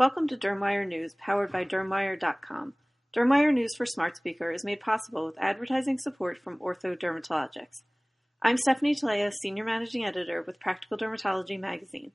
Welcome to Dermwire News, powered by Dermwire.com. Dermwire News for Smart Speaker is made possible with advertising support from Ortho Dermatologics. I'm Stephanie Talea, Senior Managing Editor with Practical Dermatology Magazine.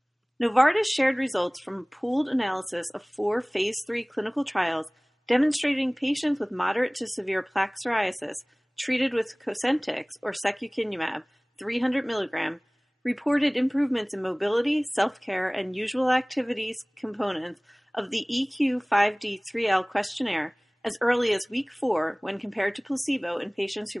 Novartis shared results from a pooled analysis of four Phase 3 clinical trials demonstrating patients with moderate to severe plaque psoriasis treated with Cosentyx or secukinumab 300 mg reported improvements in mobility, self-care, and usual activities components of the EQ-5D-3L questionnaire as early as week 4 when compared to placebo in patients who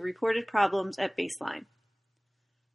reported problems at baseline.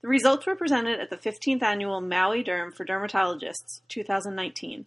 The results were presented at the 15th Annual Maui Derm for Dermatologists 2019.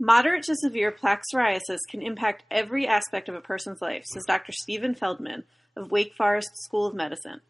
Moderate to severe plaque psoriasis can impact every aspect of a person's life, says Dr. Steven Feldman of Wake Forest School of Medicine.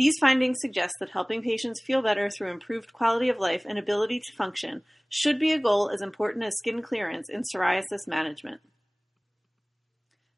These findings suggest that helping patients feel better through improved quality of life and ability to function should be a goal as important as skin clearance in psoriasis management.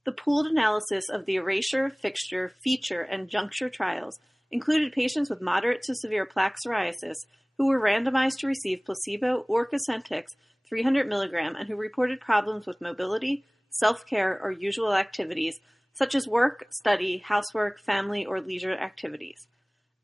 The pooled analysis of the erasure, fixture, feature, and juncture trials included patients with moderate to severe plaque psoriasis who were randomized to receive placebo or Cosentyx 300 mg and who reported problems with mobility, self-care, or usual activities such as work, study, housework, family, or leisure activities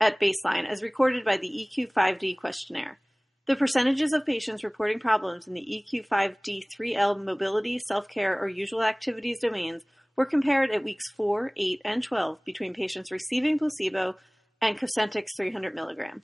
at baseline as recorded by the EQ5D questionnaire. The percentages of patients reporting problems in the EQ5D3L mobility, self-care, or usual activities domains were compared at weeks 4, 8, and 12 between patients receiving placebo and Cosentyx 300 mg.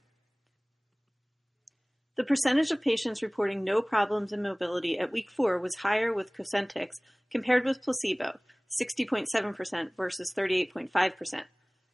The percentage of patients reporting no problems in mobility at week 4 was higher with Cosentyx compared with placebo, 60.7% versus 38.5%.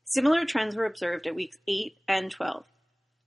Similar trends were observed at weeks 8 and 12.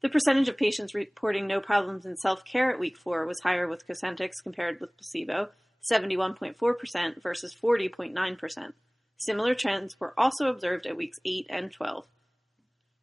The percentage of patients reporting no problems in self-care at week 4 was higher with Cosentyx compared with placebo, 71.4% versus 40.9%. Similar trends were also observed at weeks 8 and 12.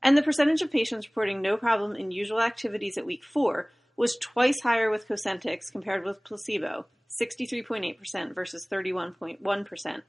And the percentage of patients reporting no problem in usual activities at week 4 was twice higher with Cosentyx compared with placebo, 63.8% versus 31.1%.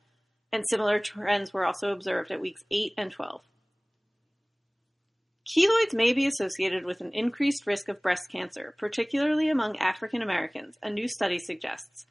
And similar trends were also observed at weeks 8 and 12. Keloids may be associated with an increased risk of breast cancer, particularly among African Americans, a new study suggests.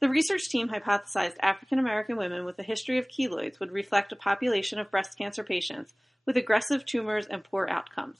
The research team hypothesized African American women with a history of keloids would reflect a population of breast cancer patients with aggressive tumors and poor outcomes.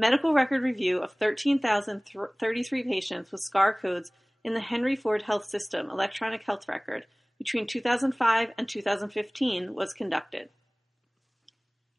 Medical record review of 13,033 patients with SCAR codes in the Henry Ford Health System electronic health record between 2005 and 2015 was conducted.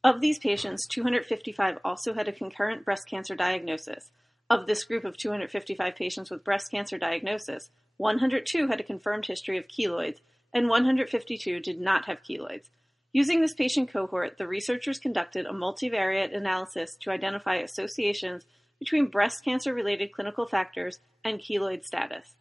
Of these patients, 255 also had a concurrent breast cancer diagnosis. Of this group of 255 patients with breast cancer diagnosis, 102 had a confirmed history of keloids, and 152 did not have keloids. Using this patient cohort, the researchers conducted a multivariate analysis to identify associations between breast cancer related clinical factors and keloid status.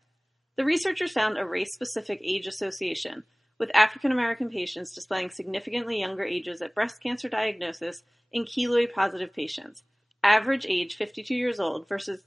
The researchers found a race specific age association, with African American patients displaying significantly younger ages at breast cancer diagnosis in keloid positive patients, average age 52 years old versus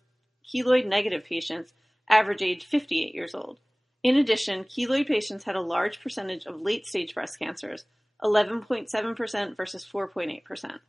keloid negative patients, average age 58 years old. In addition, keloid patients had a large percentage of late stage breast cancers, 11.7% versus 4.8%.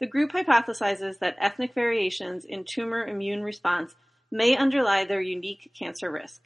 The group hypothesizes that ethnic variations in tumor immune response may underlie their unique cancer risk.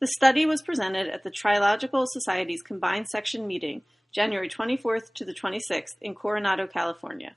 The study was presented at the Triological Society's Combined Section meeting January 24th to the 26th in Coronado, California.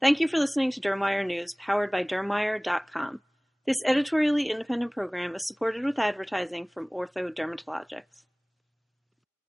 Thank you for listening to Dermwire News, powered by Dermwire.com. This editorially independent program is supported with advertising from Ortho Dermatologics.